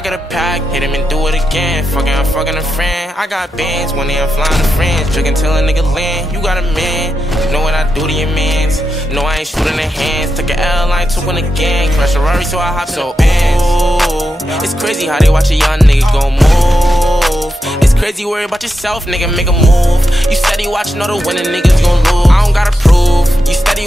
I got a pack, hit him and do it again. Fucking, I'm fucking a friend. I got bands when I'm flying to friends. Drinking till a nigga land. You got a man, know what I do to your mans. No, I ain't shooting the hands. Took an L, I ain't took one again. Crash a Rari, so I hop so ooh. It's crazy how they watch a young nigga go move. It's crazy, worry about yourself, nigga, make a move. You steady watching all the winning niggas gon' lose. I don't gotta prove. You steady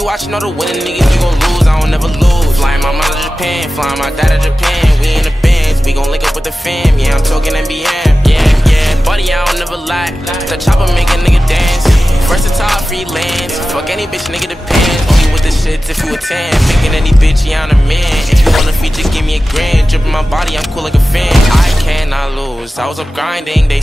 watching all the winning niggas, you gon' lose. I don't never lose. Flying my mom to Japan, flying my dad to Japan. We in the bands, we gon' link up with the fam. Yeah, I'm talking NBM. Yeah, yeah, buddy, I don't never lie. The chopper make a nigga dance. Versatile freelance. Fuck any bitch, nigga depends. Only with the shits if you attend. Picking any bitch, yeah, I'm a man. If you want a feature, give me a grand. Dripping my body, I'm cool like a fan. I cannot lose. I was up grinding, they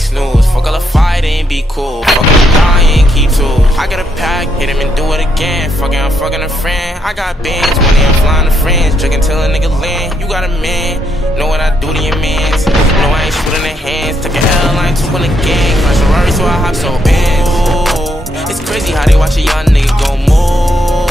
snooze. Fuck all the fighting, be cool. Fuck all the dying, keep tools. I got a pack, hit him and do it again. Fucking, I'm fucking a friend. I got bands, money, I'm flying to friends. Drinking till a nigga land. You got a man, know what I to your mans. No, I ain't shooting the hands. Took an L, I ain't two in the gang. Crash a Rari, so I hop so Ooh, It's crazy how they watch a young nigga go move.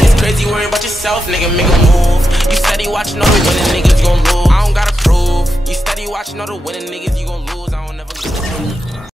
It's crazy worrying about yourself, nigga, make a move. You steady watching all the winning niggas, you gon' lose. I don't gotta prove. You steady watching all the winning niggas, you gon' lose. I don't never lose.